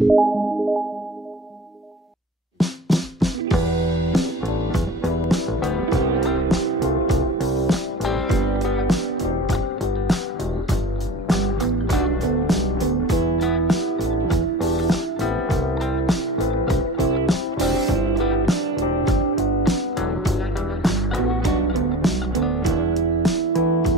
you